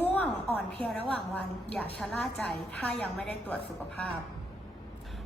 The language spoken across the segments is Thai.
ง่วงอ่อนเพลียระหว่างวัน อย่าชะล่าใจถ้ายังไม่ได้ตรวจสุขภาพ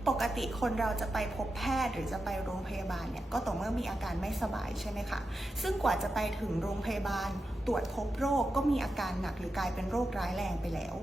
ปกติคนเราจะไปพบแพทย์หรือจะไปโรงพยาบาลเนี่ยก็ต่อเมื่อมีอาการไม่สบายใช่ไหมคะ ซึ่งกว่าจะไปถึงโรงพยาบาล ตรวจพบโรคก็มีอาการหนักหรือกลายเป็นโรคร้ายแรงไปแล้ว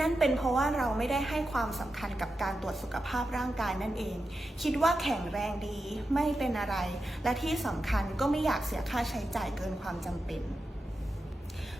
นั่นเป็นเพราะว่าเราไม่ได้ให้ความสำคัญกับการตรวจสุขภาพร่างกายนั่นเอง คิดว่าแข็งแรงดีไม่เป็นอะไร และที่สำคัญก็ไม่อยากเสียค่าใช้จ่ายเกินความจำเป็น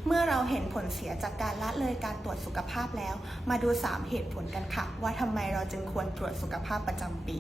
เมื่อเราเห็นผลเสียจากการละเลยการตรวจสุขภาพแล้ว มาดู 3 เหตุผลกันค่ะ ว่าทำไมเราจึงควรตรวจสุขภาพประจำปี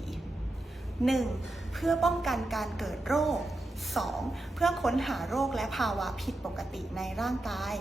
1. เพื่อป้องกันการเกิดโรค 2. เพื่อค้นหาโรคและภาวะผิดปกติในร่างกาย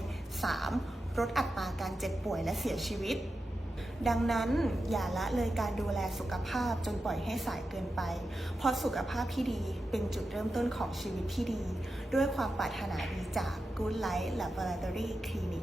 3. ลดอัตราการเจ็บป่วยและเสียชีวิต ดังนั้นอย่าละเลยการดูแลสุขภาพจนปล่อยให้สายเกินไป เพราะสุขภาพที่ดีเป็นจุดเริ่มต้นของชีวิตที่ดี ด้วยความปรารถนาดีจาก Good Life Laboratory Clinic